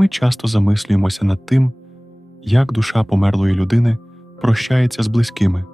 Ми часто замислюємося над тим, як душа померлої людини прощається з близькими,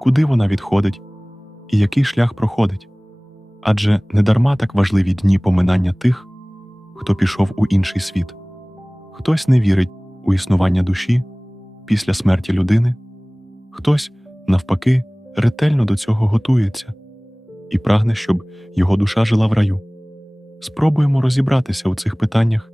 куди вона відходить і який шлях проходить. Адже недарма так важливі дні поминання тих, хто пішов у інший світ. Хтось не вірить у існування душі після смерті людини, хтось, навпаки, ретельно до цього готується і прагне, щоб його душа жила в раю. Спробуємо розібратися у цих питаннях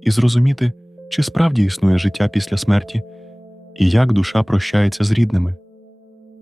і зрозуміти, чи справді існує життя після смерті і як душа прощається з рідними.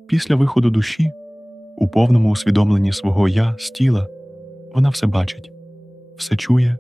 Після виходу душі, у повному усвідомленні свого я з тіла, вона все бачить, все чує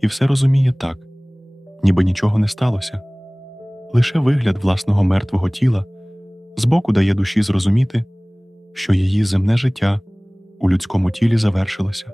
і все розуміє так, ніби нічого не сталося. Лише вигляд власного мертвого тіла збоку дає душі зрозуміти, що її земне життя у людському тілі завершилося.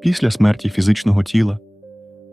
Після смерті фізичного тіла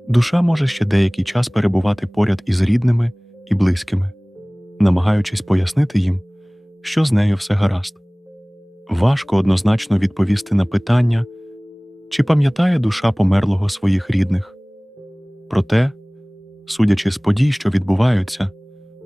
душа може ще деякий час перебувати поряд із рідними і близькими, намагаючись пояснити їм, що з нею все гаразд. Важко однозначно відповісти на питання, чи пам'ятає душа померлого своїх рідних. Проте, судячи з подій, що відбуваються,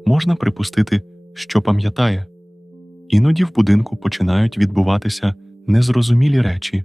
можна припустити, що пам'ятає. Іноді в будинку починають відбуватися незрозумілі речі.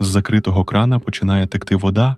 З закритого крана починає текти вода,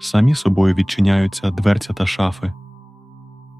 самі собою відчиняються дверця та шафи,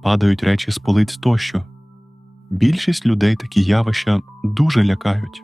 падають речі з полиць тощо. Більшість людей такі явища дуже лякають.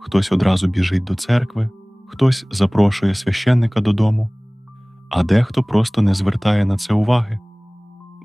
Хтось одразу біжить до церкви, хтось запрошує священника додому, а дехто просто не звертає на це уваги.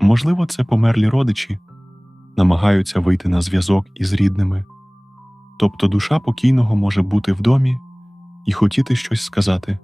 Можливо, це померлі родичі, намагаються вийти на зв'язок із рідними. Тобто душа покійного може бути в домі і хотіти щось сказати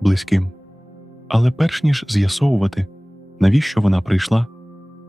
близьким. Але перш ніж з'ясовувати, навіщо вона прийшла,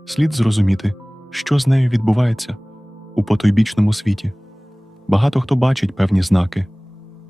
слід зрозуміти, що з нею відбувається у потойбічному світі. Багато хто бачить певні знаки,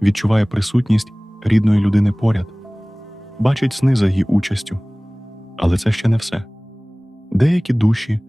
відчуває присутність рідної людини поряд, бачить сни за її участю. Але це ще не все. Деякі душі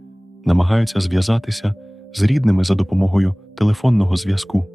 намагаються зв'язатися з рідними за допомогою телефонного зв'язку.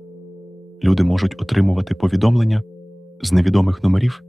Люди можуть отримувати повідомлення з невідомих номерів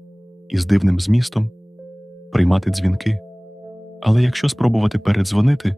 із дивним змістом, приймати дзвінки. Але якщо спробувати передзвонити,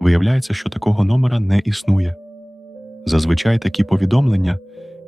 виявляється, що такого номера не існує. Зазвичай такі повідомлення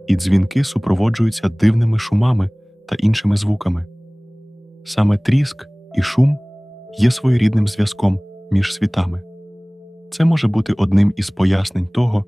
і дзвінки супроводжуються дивними шумами та іншими звуками. Саме тріск і шум є своєрідним зв'язком між світами. Це може бути одним із пояснень того,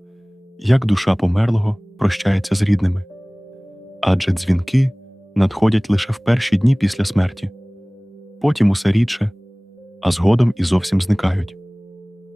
як душа померлого прощається з рідними, адже дзвінки надходять лише в перші дні після смерті, потім усе рідше, а згодом і зовсім зникають.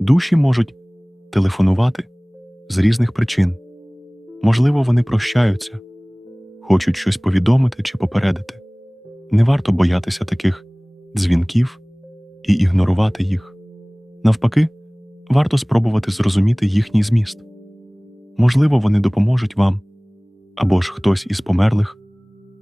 Душі можуть телефонувати з різних причин. Можливо, вони прощаються, хочуть щось повідомити чи попередити. Не варто боятися таких дзвінків і ігнорувати їх. Навпаки, варто спробувати зрозуміти їхній зміст. Можливо, вони допоможуть вам, або ж хтось із померлих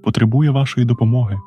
потребує вашої допомоги.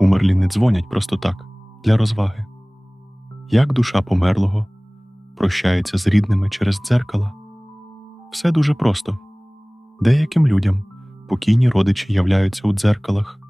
Умерлі не дзвонять просто так, для розваги. Як душа померлого прощається з рідними через дзеркала? Все дуже просто. Деяким людям покійні родичі являються у дзеркалах,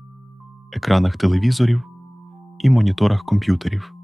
екранах телевізорів і моніторах комп'ютерів.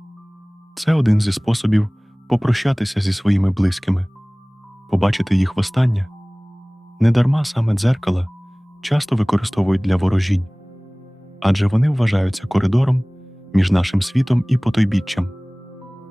Це один зі способів попрощатися зі своїми близькими, побачити їх востаннє. Недарма саме дзеркала часто використовують для ворожінь, адже вони вважаються коридором між нашим світом і потойбіччям.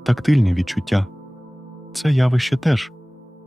Тактильні відчуття це явище теж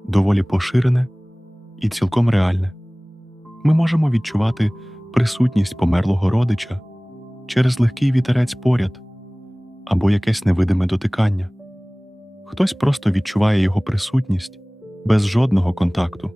доволі поширене і цілком реальне. Ми можемо відчувати присутність померлого родича через легкий вітерець поряд або якесь невидиме дотикання. Хтось просто відчуває його присутність без жодного контакту.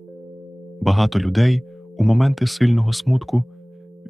Багато людей у моменти сильного смутку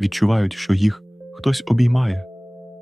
відчувають, що їх хтось обіймає,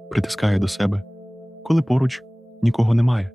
притискає до себе, коли поруч нікого немає.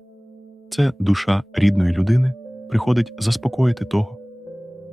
Це душа рідної людини приходить заспокоїти того,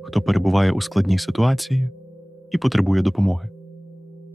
хто перебуває у складній ситуації і потребує допомоги.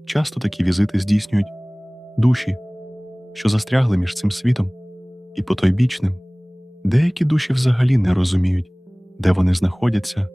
Часто такі візити здійснюють душі, що застрягли між цим світом і потойбічним. Деякі душі взагалі не розуміють, де вони знаходяться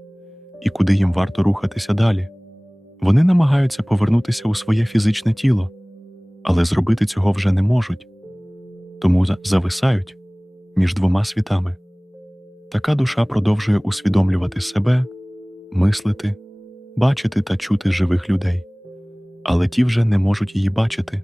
і куди їм варто рухатися далі. Вони намагаються повернутися у своє фізичне тіло, але зробити цього вже не можуть, тому зависають між двома світами. Така душа продовжує усвідомлювати себе, мислити, бачити та чути живих людей, але ті вже не можуть її бачити.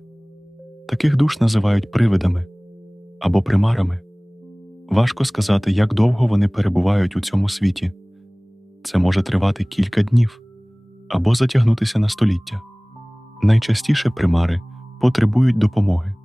Таких душ називають привидами або примарами. Важко сказати, як довго вони перебувають у цьому світі. Це може тривати кілька днів або затягнутися на століття. Найчастіше примари потребують допомоги.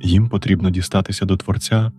Їм потрібно дістатися до Творця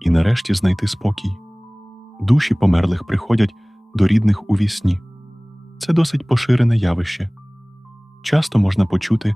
і нарешті знайти спокій. Душі померлих приходять до рідних у вісні. Це досить поширене явище. Часто можна почути,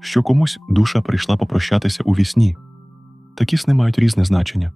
що комусь душа прийшла попрощатися у вісні. Такі сни мають різне значення.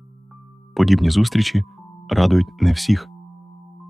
Подібні зустрічі радують не всіх,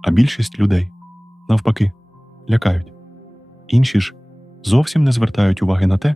а більшість людей, навпаки, лякають. Інші ж зовсім не звертають уваги на те,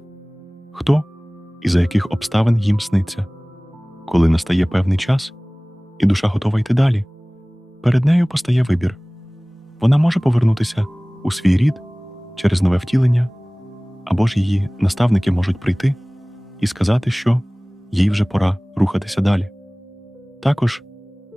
хто і за яких обставин їм сниться. Коли настає певний час, і душа готова йти далі, перед нею постає вибір. Вона може повернутися у свій рід через нове втілення, або ж її наставники можуть прийти і сказати, що їй вже пора рухатися далі. Також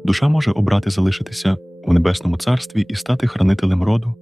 душа може обрати залишитися у небесному царстві і стати хранителем роду,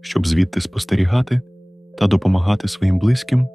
щоб звідти спостерігати та допомагати своїм близьким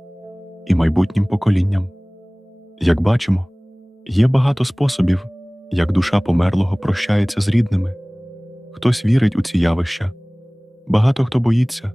і майбутнім поколінням. Як бачимо, є багато способів, як душа померлого прощається з рідними. Хтось вірить у ці явища, багато хто боїться,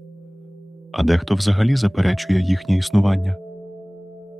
а дехто взагалі заперечує їхнє існування.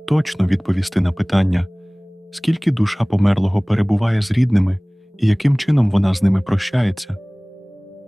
Точно відповісти на питання, скільки душа померлого перебуває з рідними і яким чином вона з ними прощається,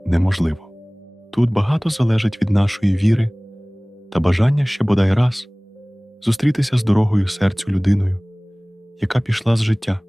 неможливо. Тут багато залежить від нашої віри та бажання ще бодай раз зустрітися з дорогою серцю людиною, яка пішла з життя.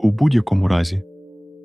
У будь-якому разі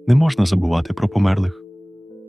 не можна забувати про померлих.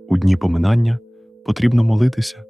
У дні поминання потрібно молитися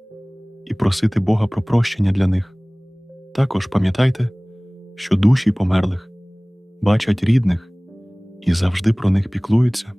і просити Бога про прощення для них. Також пам'ятайте, що душі померлих бачать рідних і завжди про них піклуються.